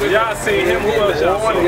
Y'all seen him, who else y'all saw?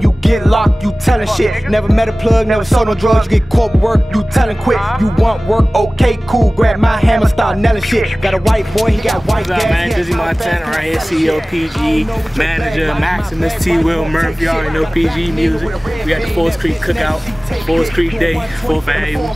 You get locked, you telling shit. Never met a plug, never sold no drugs. You get corporate work, you telling quit. You want work, okay, cool. Grab my hammer, start nailing shit. Got a white boy, he got white What's up, man? Drizzy Montana right here, CEO PG, manager Maximus T. Will Murphy. Y'all already know PG music. We got the Forest Creek Cookout, Forest Creek Day, 4th Annual.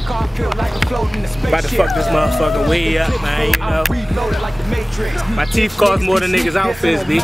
About to fuck this motherfucker way up, man, you know. My teeth cost more than niggas outfits, B.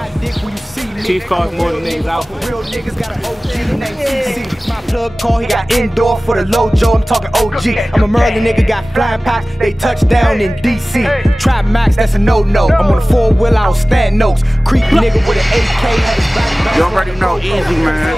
Teeth cost more than niggas outfits. Real niggas got an OG named CC. My plug call, he got indoor for the low Joe. I'm talking OG. I'm a murder nigga, got flying packs. They touchdown in DC. Trap Max, that's a no no. I'm on a four wheel, I'll stand notes. Creep nigga with an AK. had his back- You already know, easy man.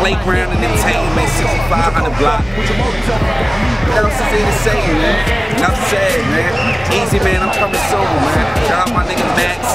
Playground and entertainment, 6500 block. What else is there to say, man? Enough said, man. Easy man, I'm coming soon, man. Shout out my nigga Max,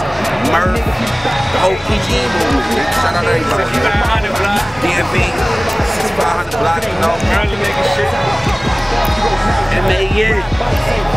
Murph, the whole PG movement. Shout out everybody. 500 block, DMV, 6500 block, you know. early nigga shit. MAN.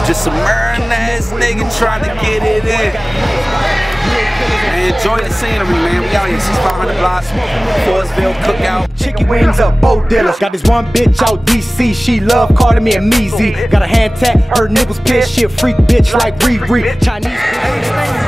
Just some murder ass nigga trying to get it in. Enjoy the scenery, man. We out here, 6500 blocks, Forestville Cookout. Chicky wings up, both dealers. Got this one bitch out DC, she love calling me a measy. Got a hand tap, her nipples pissed, she a freak bitch like Riri. Chinese.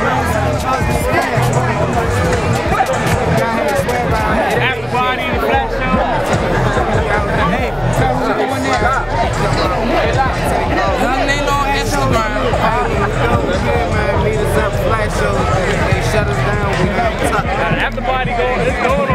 After party going, it's going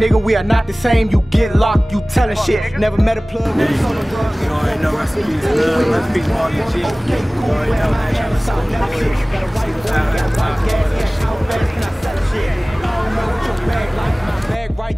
nigga, we are not the same. You get locked, you telling shit. Never met a plug. never sold no drugs. You already know rest in peace, love, rest in peace, Marty G. You already know, man. Trying to sell that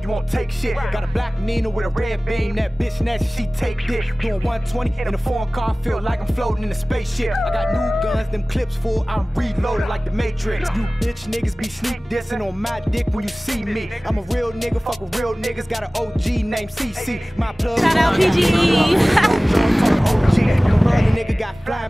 you won't take shit. Got a black Nina with a red beam. That bitch snatch, she take this. Doing 120 in a foreign car, feel like I'm floating in a spaceship. I got new guns, them clips full. I'm reloaded like the Matrix. You bitch niggas be sneak dissing on my dick when you see me. I'm a real nigga, fuck with real niggas. Got an OG named CC. My plug. Shout out PGE.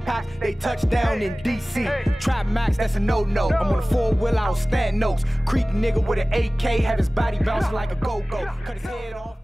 Packs, they touchdown in DC. Trap Max, that's a no no. I'm on a four wheel, I'll stand notes. Creep nigga with an AK, have his body bouncing like a go go. Cut his head off.